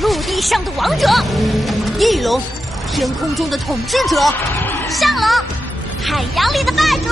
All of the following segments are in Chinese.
陆地上的王者，翼龙，天空中的统治者，上龙，海洋里的霸主，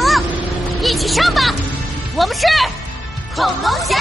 一起上吧！我们是恐龙侠。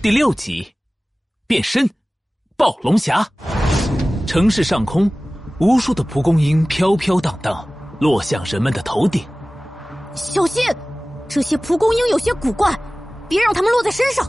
第六集，变身，暴龙侠。城市上空，无数的蒲公英飘飘荡荡，落向人们的头顶。小心，这些蒲公英有些古怪，别让它们落在身上。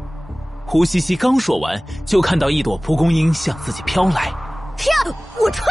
胡西西刚说完，就看到一朵蒲公英向自己飘来。飘！我吹！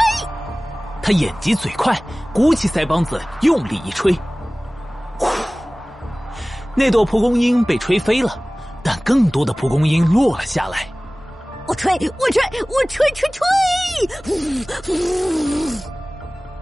他眼疾嘴快，鼓起腮帮子，用力一吹，呼！那朵蒲公英被吹飞了，但更多的蒲公英落了下来。我吹！我吹！我吹吹吹！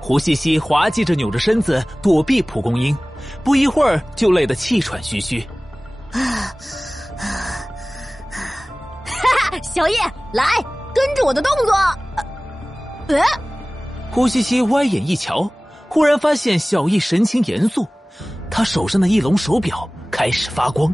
胡西西滑稽着扭着身子躲避蒲公英，不一会儿就累得气喘吁吁。啊！小叶，来跟着我的动作。呃，胡西西歪眼一瞧，忽然发现小易神情严肃，他手上的翼龙手表开始发光。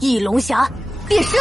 翼龙侠变身，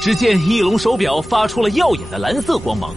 只见翼龙手表发出了耀眼的蓝色光芒，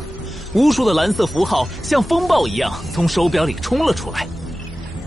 无数的蓝色符号像风暴一样从手表里冲了出来，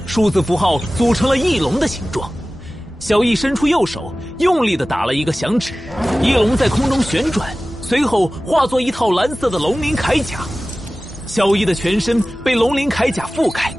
数字符号组成了翼龙的形状。小易伸出右手，用力的打了一个响指，翼龙在空中旋转，随后化作一套蓝色的龙鳞铠甲。小易的全身被龙鳞铠甲覆盖，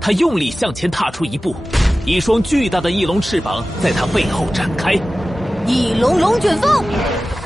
他用力向前踏出一步，一双巨大的翼龙翅膀在他背后展开。翼龙龙卷风！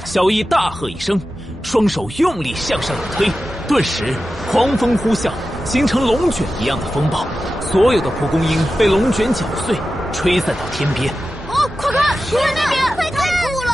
小易大喝一声，双手用力向上一推，顿时狂风呼啸，形成龙卷一样的风暴，所有的蒲公英被龙卷搅碎。吹散到天边！哦，快看，看那边，快看！酷了！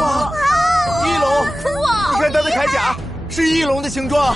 哇，翼龙！的铠甲是翼龙的形状。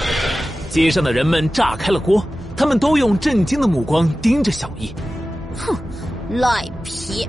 街上的人们炸开了锅，他们都用震惊的目光盯着小易。哼，赖皮，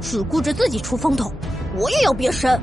只顾着自己出风头，我也要变身！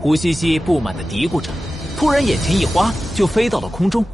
胡西西不满的嘀咕着，突然眼前一花，就飞到了空中。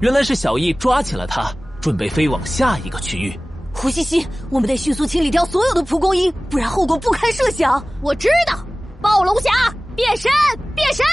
原来是小易抓起了他，准备飞往下一个区域。胡西西，我们得迅速清理掉所有的蒲公英，不然后果不堪设想。我知道，暴龙侠变身，变身！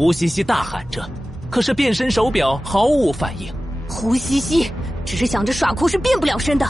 胡西西大喊着，可是变身手表毫无反应。胡西西只是想着耍酷是变不了身的，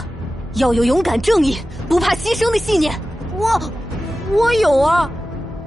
要有勇敢、正义、不怕牺牲的信念。我，我有啊。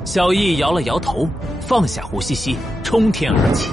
小易摇了摇头，放下胡西西，冲天而起。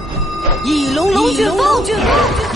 一龙龙卷风，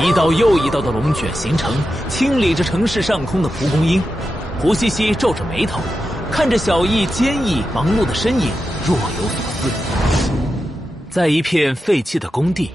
一道又一道的龙卷形成，清理着城市上空的蒲公英。胡西西皱着眉头，看着小易坚毅忙碌的身影，若有所思。在一片废弃的工地，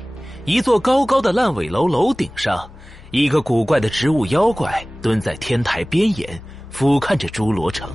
一座高高的烂尾楼楼顶上，一个古怪的植物妖怪蹲在天台边沿，俯瞰着侏罗城。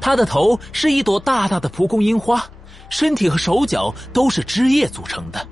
他的头是一朵大大的蒲公英花，身体和手脚都是枝叶组成的。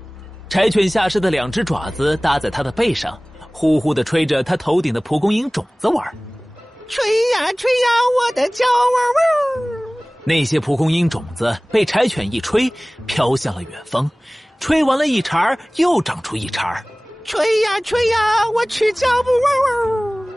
柴犬下士的两只爪子搭在他的背上，呼呼的吹着他头顶的蒲公英种子玩吹呀吹呀，我的脚窝窝。那些蒲公英种子被柴犬一吹，飘向了远方。吹完了一茬又长出一茬吹呀吹呀，我吃脚不窝窝。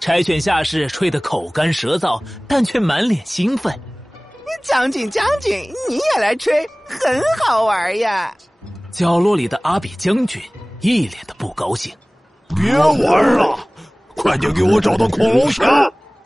柴犬下士吹得口干舌燥，但却满脸兴奋。将军将军，你也来吹，很好玩呀。角落里的阿比将军一脸的不高兴，别玩了，快点给我找到恐龙侠！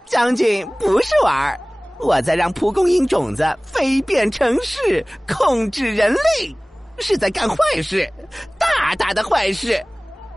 将军不是玩，我在让蒲公英种子飞遍城市，控制人类，是在干坏事，大大的坏事，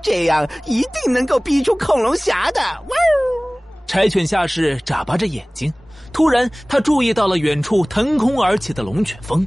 这样一定能够逼出恐龙侠的。哇哦！柴犬下士眨巴着眼睛，突然他注意到了远处腾空而起的龙卷风，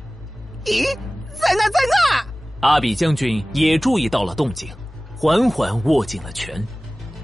咦，在那，在那！阿比将军也注意到了动静，缓缓握紧了拳。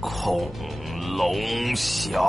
恐龙侠！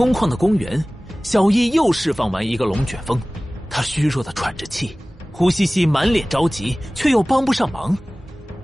空旷的公园，小易又释放完一个龙卷风，他虚弱的喘着气。胡西西满脸着急，却又帮不上忙。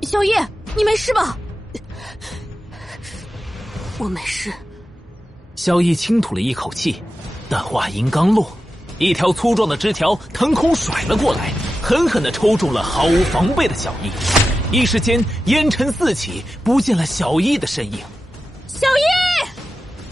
小易，你没事吧？我没事。小易轻吐了一口气，但话音刚落。一条粗壮的枝条腾空甩了过来，狠狠的抽中了毫无防备的小易。一时间，烟尘四起，不见了小易的身影。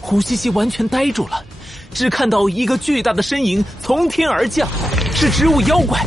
胡西西完全呆住了，只看到一个巨大的身影从天而降，是植物妖怪。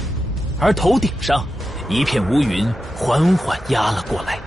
而头顶上一片乌云缓缓压了过来。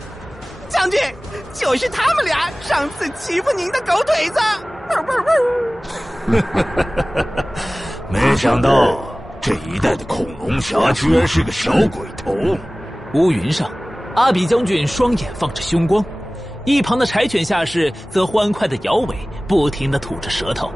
将军，就是他们俩上次欺负您的狗腿子。没想到这一带的恐龙侠居然是个小鬼头。乌云上，阿比将军双眼放着凶光，一旁的柴犬下士则欢快的摇尾，不停的吐着舌头。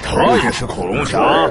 他也是恐龙侠？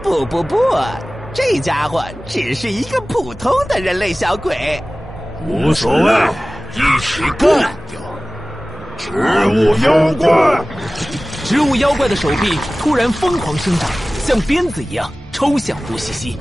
不不不，这家伙只是一个普通的人类小鬼。无所谓，一起干掉。植物妖怪！植物妖怪的手臂突然疯狂生长，像鞭子一样抽向胡西西。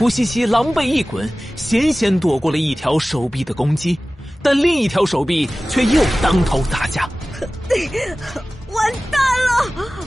胡西西狼狈一滚，险险躲过了一条手臂的攻击，但另一条手臂却又当头砸下。完蛋了！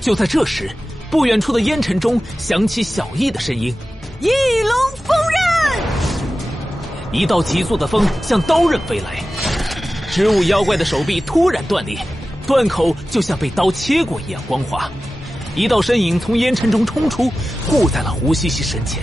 就在这时，不远处的烟尘中响起小易的声音：“翼龙锋刃！”一道急速的风像刀刃飞来，植物妖怪的手臂突然断裂，断口就像被刀切过一样光滑。一道身影从烟尘中冲出，护在了胡西西身前。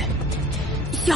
小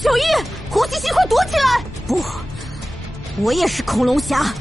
小易，胡西西，快躲起来！不，我也是恐龙侠，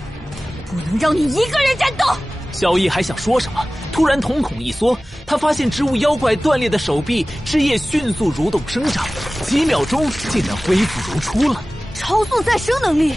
不能让你一个人战斗。小易还想说什么，突然瞳孔一缩，他发现植物妖怪断裂的手臂枝叶迅速蠕动生长，几秒钟竟然恢复如初了。超速再生能力？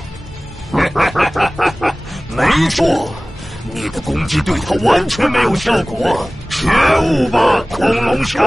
没错。你的攻击对他完全没有效果，觉悟吧，恐龙侠！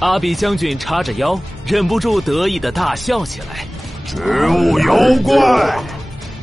阿比将军叉着腰，忍不住得意的大笑起来。植物妖怪，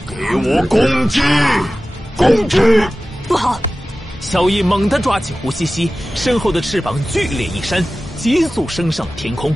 给我攻击！攻击！不好！小易猛地抓起胡西西，身后的翅膀剧烈一扇，急速升上了天空。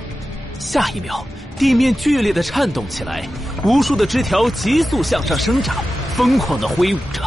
下一秒，地面剧烈的颤动起来，无数的枝条急速向上生长，疯狂的挥舞着。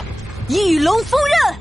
翼龙锋刃，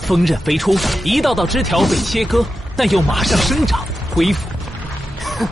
锋刃飞出，一道道枝条被切割，但又马上生长恢复。哼，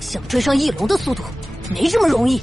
想追上翼龙的速度，没这么容易。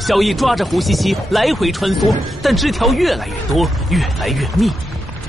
小易抓着胡西西来回穿梭，但枝条越来越多，越来越密。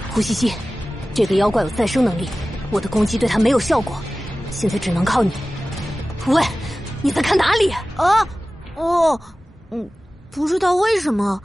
胡西西，这个妖怪有再生能力，我的攻击对他没有效果，现在只能靠你。喂，你在看哪里？啊，哦，嗯，不知道为什么。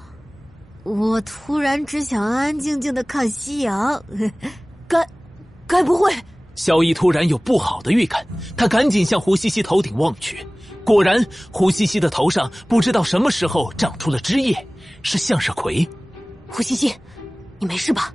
我突然只想安安静静的看夕阳，该，该不会？萧逸突然有不好的预感，他赶紧向胡西西头顶望去，果然，胡西西的头上不知道什么时候长出了枝叶，是向日葵。胡西西，你没事吧？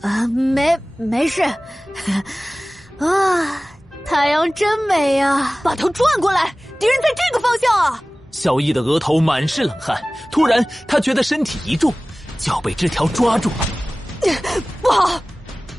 啊，没，没事。啊，太阳真美呀！把头转过来，敌人在这个方向啊！小易的额头满是冷汗，突然他觉得身体一重，脚被枝条抓住了。不好！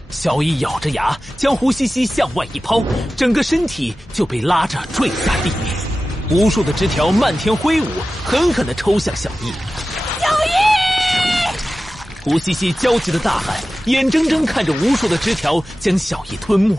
小易咬着牙将胡西西向外一抛，整个身体就被拉着坠下地面。无数的枝条漫天挥舞，狠狠的抽向小易。小易！胡西西焦急的大喊，眼睁睁看着无数的枝条将小易吞没。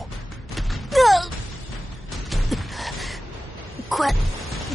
快，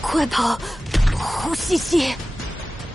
快跑！胡西西，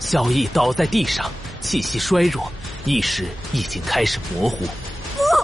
小易倒在地上，气息衰弱，意识已经开始模糊。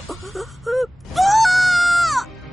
不不！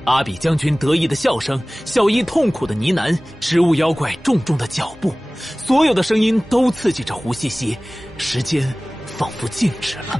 阿比将军得意的笑声，小易痛苦的呢喃，植物妖怪重重的脚步，所有的声音都刺激着胡西西，时间仿佛静止了。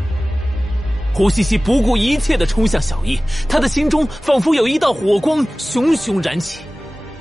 胡西西不顾一切的冲向小易，他的心中仿佛有一道火光熊熊燃起。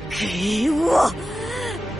给我！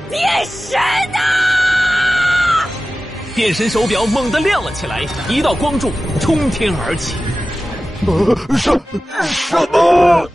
变身啊！变身手表猛地亮了起来，一道光柱冲天而起。呃什什么？